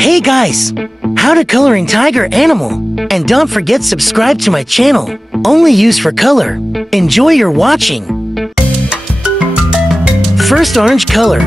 Hey guys, how to coloring tiger animal. And don't forget subscribe to my channel, only used for color. Enjoy your watching. First orange color.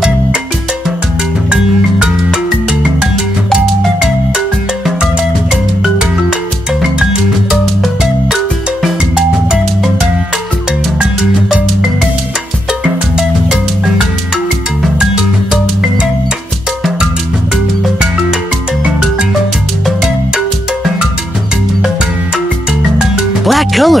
Color.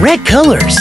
Red colors.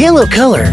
Yellow color.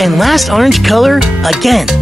And last orange color again.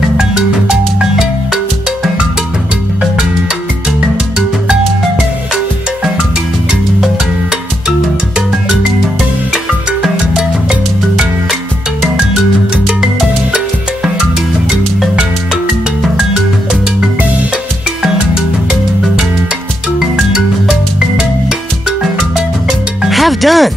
Done.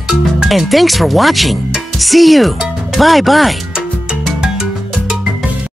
And thanks for watching. See you. Bye bye.